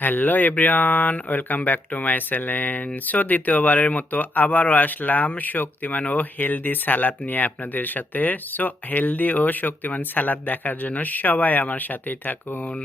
Hello everyone welcome back to my channel so দ্বিতীয়বারের মতো আবারও আসলাম শক্তিমান ও হেলদি সালাদ নিয়ে আপনাদের সাথে। সো হেলদি ও শক্তিমান সালাদ দেখার জন্য সবাই আমার সাথেই থাকুন।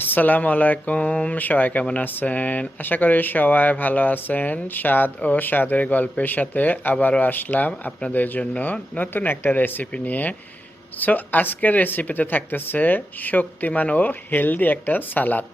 আসসালামু আলাইকুম। সবাই কেমন আছেন? আশা করি সবাই ভালো আছেন। স্বাদ ও স্বাদের গল্পের সাথে আবারও আসলাম আপনাদের জন্য নতুন একটা রেসিপি নিয়ে। সো আজকের রেসিপিতে থাকতেছে শক্তিমান ও হেলদি একটা সালাদ।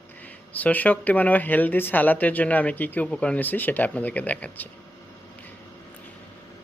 সো শক্তিমান ও হেলদি সালাতের জন্য আমি কি কি উপকরণ নিয়েছি সেটা আপনাদেরকে দেখাচ্ছি।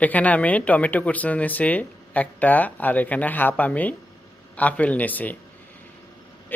এখানে আমি টমেটো কুচি নিয়েছি একটা, আর এখানে হাফ আমি আপেল নিয়েছি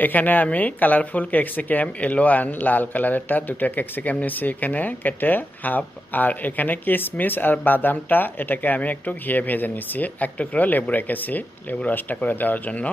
এখানে আমি কালারফুল ক্যাপসিকাম এলো অ্যান্ড লাল কালারেরটা দুটো ক্যাপসিকাম নিয়েছি এখানে কেটে হাফ আর এখানে কিশমিশ আর বাদামটা এটাকে আমি একটু ঘিয়ে ভেজে নিয়েছি একটু করে লেবু রেখেছি, লেবু রসটা করে দেওয়ার জন্য।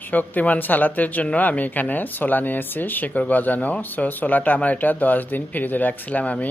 শক্তিমান সালাতের জন্য আমি এখানে ছোলা নিয়েছি, শিকড় গজানো। সো ছোলাটা আমার এটা দশ দিন ফ্রিজে রাখছিলাম আমি।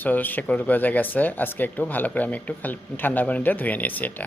সো শেকড় গজে গেছে। আজকে একটু ভালো করে আমি একটু খালি ঠান্ডা পানিতে ধুয়ে নিয়েছি এটা।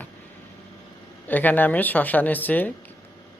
এখানে আমি শশা নিয়েছি,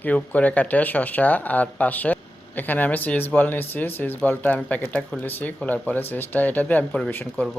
কিউব করে কাটে শশা আর পাশে এখানে আমি চিজ বল নিয়েছি। চিজ বলটা আমি প্যাকেটটা খুলেছি, খোলার পরে চিজটা এটা দিয়ে আমি পরিবেশন করব।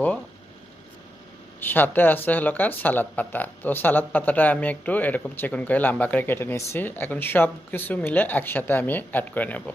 সাথে আছে হলো কার? সালাদ পাতা। তো সালাদ পাতাটা আমি একটু এরকম চিকন করে লম্বা করে কেটে নিচ্ছি এখন সব কিছু মিলে একসাথে আমি অ্যাড করে নেব।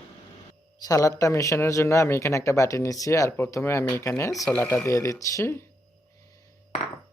সালাদটা মিশানোর জন্য আমি এখানে একটা বাটি নিচ্ছি আর প্রথমে আমি এখানে ছোলাটা দিয়ে দিচ্ছি।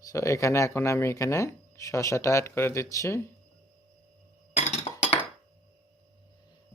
সো এখানে এখন আমি এখানে শশাটা অ্যাড করে দিচ্ছি।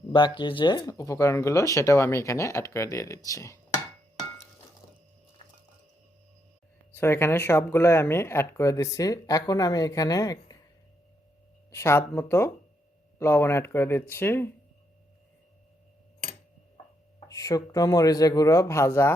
বাকি যে উপকরণগুলো, সেটাও আমি এখানে অ্যাড করে দিয়ে দিচ্ছি। সো এখানে সবগুলো আমি অ্যাড করে দিচ্ছি এখন আমি এখানে স্বাদ মতো লবণ অ্যাড করে দিচ্ছি। শুকনো মরিচে গুঁড়ো, ভাজা।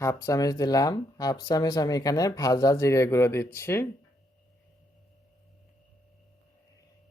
হাফ চামচ দিলাম। হাফ চামচ আমি এখানে ভাজা জিরে গুঁড়ো দিচ্ছি।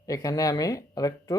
এখানে আমি আরেকটু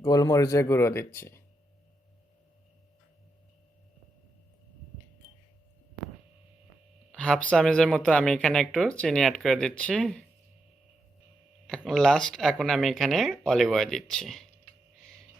গোলমরিচের গুঁড়ো দিচ্ছি। হাফ চামচের মতো আমি এখানে একটু চিনি অ্যাড করে দিচ্ছি। এখন লাস্ট এখন আমি এখানে অলিভ অয়েল দিচ্ছি।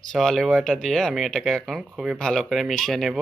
সো অলিভ অয়েলটা দিয়ে আমি এটাকে এখন খুবই ভালো করে মিশিয়ে নেব।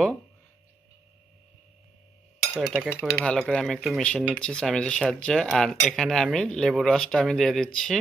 তো এটাকে খুবই ভালো করে আমি একটু মিশিয়ে নিচ্ছি চামচের সাহায্যে। আর এখানে আমি লেবু রসটা আমি দিয়ে দিচ্ছি।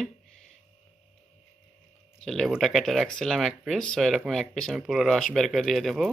যে লেবুটা কেটে রাখছিলাম এক পিস সো এরকম এক পিস আমি পুরো রস বের করে দিয়ে দেবো।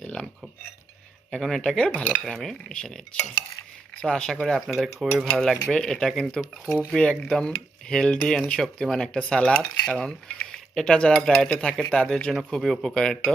দিলাম খুব। এখন এটাকে ভালো করে আমি মিশে নিচ্ছি। সো আশা করি আপনাদের খুবই ভালো লাগবে। এটা কিন্তু খুবই একদম হেলদি অ্যান্ড শক্তিমান একটা সালাদ, কারণ এটা যারা ডায়েটে থাকে, তাদের জন্য খুবই উপকারিত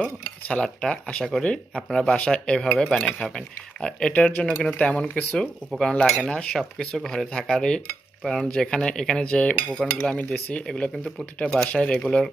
সালাদটা। আশা করি আপনারা বাসায় এভাবে বানিয়ে খাবেন। আর এটার জন্য কিন্তু তেমন কিছু উপকরণ লাগে না সব কিছু ঘরে থাকারই। কারণ যেখানে, এখানে যে উপকরণগুলো আমি দিছি, এগুলো কিন্তু প্রতিটা বাসায় রেগুলার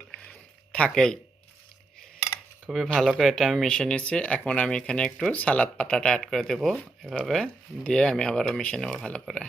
থাকেই। খুবই ভালো করে এটা আমি মিশিয়ে নিচ্ছি এখন আমি এখানে একটু সালাদ পাতাটা অ্যাড করে দেব। এভাবে দিয়ে আমি আবারও মিশিয়ে নেব ভালো করে।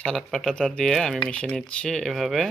সালাদ পাতাটা দিয়ে আমি মিশিয়ে নিচ্ছি এভাবে।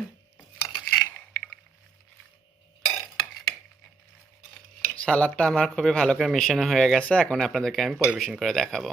সালাদটা আমার খুবই ভালো করে মিশানো হয়ে গেছে। এখন আপনাদেরকে আমি পরিবেশন করে দেখাবো।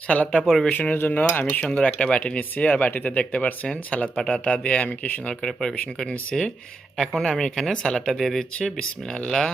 সালাদটা পরিবেশনের জন্য আমি সুন্দর একটা বাটি নিচ্ছি, আর বাটিতে দেখতে পাচ্ছেন সালাদ পাটাটা দিয়ে আমি কি সুন্দর করে পরিবেশন করে নিচ্ছি। এখন আমি এখানে সালাদটা দিয়ে দিচ্ছি, বিসমিল্লাহ।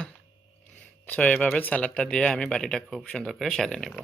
সো এভাবে সালাদটা দিয়ে আমি বাটিটা খুব সুন্দর করে সাজিয়ে নেব।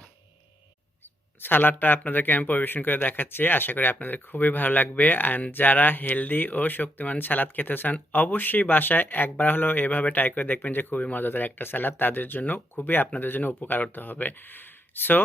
সালাদটা আপনাদেরকে আমি পরিবেশন করে দেখাচ্ছি, আশা করি আপনাদের খুবই ভালো লাগবে। অ্যান্ড যারা হেলদি ও শক্তিমান সালাদ খেতে চান, অবশ্যই বাসায় একবার হলেও এভাবে ট্রাই করে দেখবেন যে খুবই মজাদার একটা সালাদ, তাদের জন্য খুবই আপনাদের জন্য উপকার হতে হবে। সো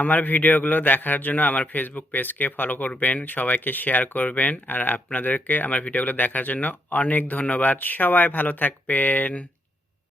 আমার ভিডিওগুলো দেখার জন্য আমার ফেসবুক পেজকে ফলো করবেন, সবাইকে শেয়ার করবেন, আর আপনাদেরকে আমার ভিডিওগুলো দেখার জন্য অনেক ধন্যবাদ। সবাই ভালো থাকবেন।